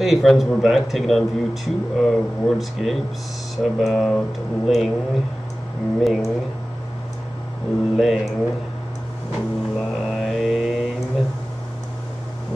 Hey friends, we're back taking on view two of Wordscapes about Ling, Ming, Lang, Line,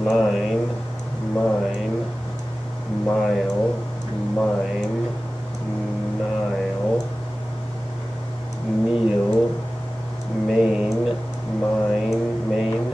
Line, Mine, Mile, Mime, Nile, Meal, Main, Mine, Main,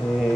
eh,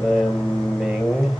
Lemming,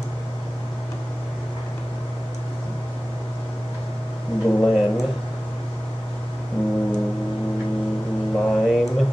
Glen, Lime,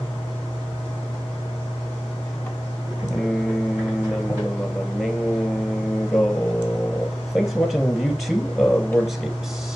Mingle. Thanks for watching view two of Wordscapes.